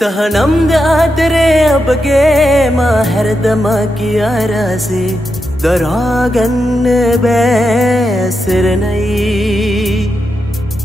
තහනම් දාතරේ අපගේ මා හැරදම කියාරසේ දරාගන්න බෑසරණයි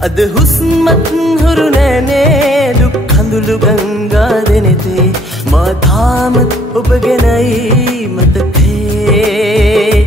අද හුස්මත් හුරු නෑනේ දුක් කඳුළු ගංගා දෙනෙතේ මාතාමත් ඔබ ගැනයි මතකේ.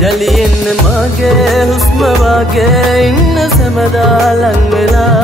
ජලියෙන්න මගේ හුස්මවාගේ ඉන්න සැමදාලංවෙලා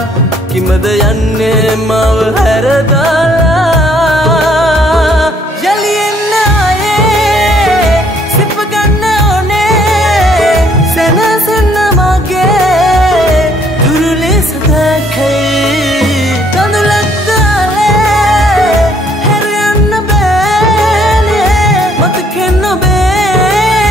කිමද යන්නේ මව හැරදාලා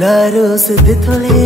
La rosa de tole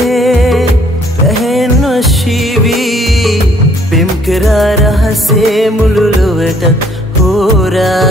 පහැන්ව ශීවී පෙම් කරා රහසේ මුළුලොවටත් හෝරා.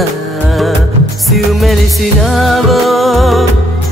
සිව්මැලිසිනාවෝ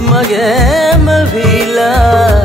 මගෑම වීලා.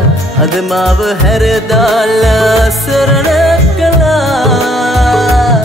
අද මාව හැරදාලා සරණ කලා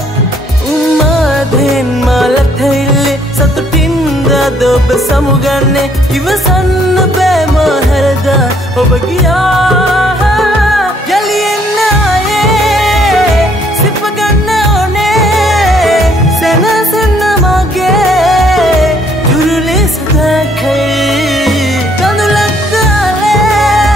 උම්මාදෙන් මලතැල්ලෙ සතුටින්ද දොබ සමුගන්නේ ඉවසන්න බෑම හැරද ඔබ ගියා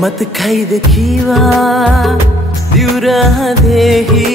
මතකයිද කීවා? දිවරහදෙහි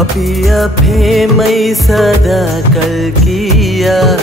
අපි අපේමයි සදාකල් කියා.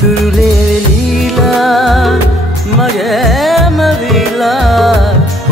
තුරුලේලීලා මගෑම විලා.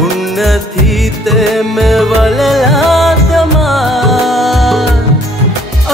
උන්නතීතෙම වලලා තමා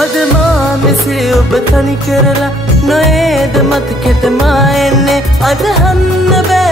අදමා මෙසේ ඔබ තනි කරලා නොඒද මතකෙටමා එන්නේ? අදහන්න බෑම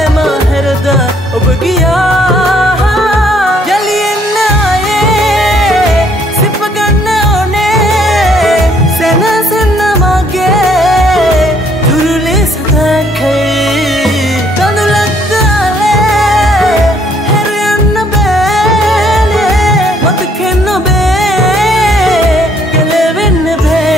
හැරද ඔබ ගියා